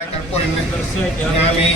कर्पूरयामि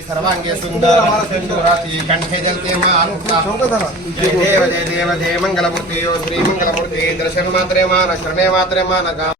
सर्वांगे सुंदर सिंदूराती कंठे जलते मानुक्ता जय देव जय देव जय मंगलमूर्ति ओ श्री मंगलमूर्ति दर्शन मात्रे मान शरणे मात्रे मान गा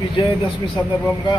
విజయదశమి సందర్భంగా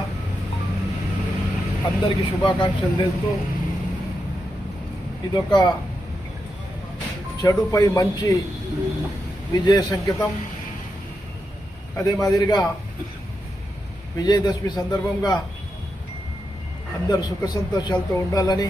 అందరికీ శుభాకాంక్షలు తెలుపుతూ ఇదొక చెడుపై మంచి విజయ సంకేతం అదే మాదిరిగా విజయదశమి సందర్భంగా అందరూ సుఖ సంతోషాలతో ఉండాలని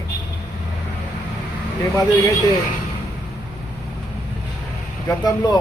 ఏ మాదిరిగా అయితే గతంలో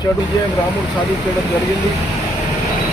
చెడు విజయం రాముడు సాధించడం జరిగింది.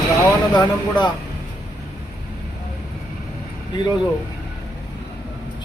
రావణ దహనం కూడా ఈరోజు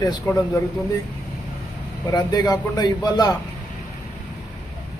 చేసుకోవడం జరుగుతుంది. మరి అంతేకాకుండా ఇవాళ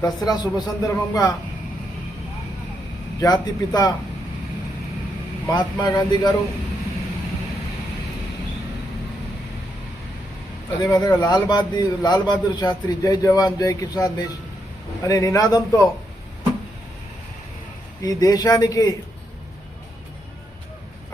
దసరా శుభ సందర్భంగా జాతి పిత మహాత్మా గాంధీ గారు అదేవిధంగా లాల్ బహదూర్ లాల్ బహదూర్ శాస్త్రి జై జవాన్ జై కిసాన్ దేశ్ అనే నినాదంతో ఈ దేశానికి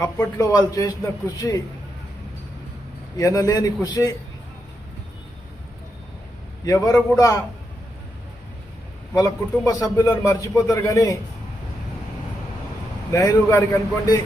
అప్పట్లో వాళ్ళు చేసిన కృషి ఎనలేని కృషి. ఎవరు కూడా వాళ్ళ కుటుంబ సభ్యులను మర్చిపోతారు కానీ నెహ్రూ గారికి అనుకోండి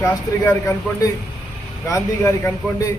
శాస్త్రి గారికి అనుకోండి గాంధీ గారికి అనుకోండి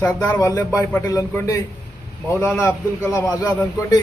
సర్దార్ వల్లభాయ్ పటేల్ అనుకోండి మౌలానా అబ్దుల్ కలాం ఆజాద్ అనుకోండి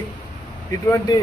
ఇటువంటి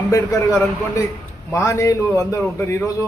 అంబేద్కర్ గారు అనుకోండి మహనీయులు అందరూ ఉంటారు. ఈరోజు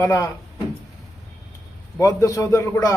మన బౌద్ధ సోదరులు కూడా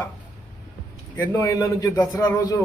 ఎన్నో ఏళ్ళ నుంచి దసరా రోజు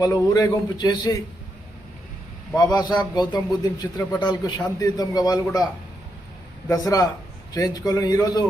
వాళ్ళు ఊరేగింపు చేసి బాబాసాహెబ్ గౌతమ్ బుద్ధుని చిత్రపటాలకు శాంతియుతంగా వాళ్ళు కూడా దసరా చేయించుకోవాలని. ఈరోజు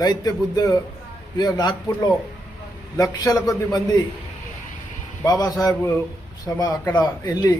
దైత్య బుద్ధ నాగ్పూర్లో లక్షల కొద్ది మంది బాబాసాహెబ్ సమ అక్కడ వెళ్ళి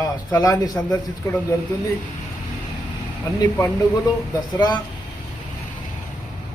ఆ స్థలాన్ని సందర్శించుకోవడం జరుగుతుంది. అన్ని పండుగలు దసరా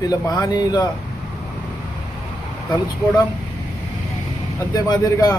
వీళ్ళ మహనీయుల తలుచుకోవడం అంతే మాదిరిగా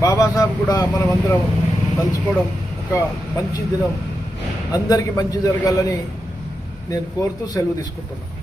బాబాసాహెబ్ కూడా మనం అందరం తలుచుకోవడం ఒక మంచి దినం. అందరికీ మంచి జరగాలని నేను కోరుతూ సెలవు తీసుకుంటున్నాను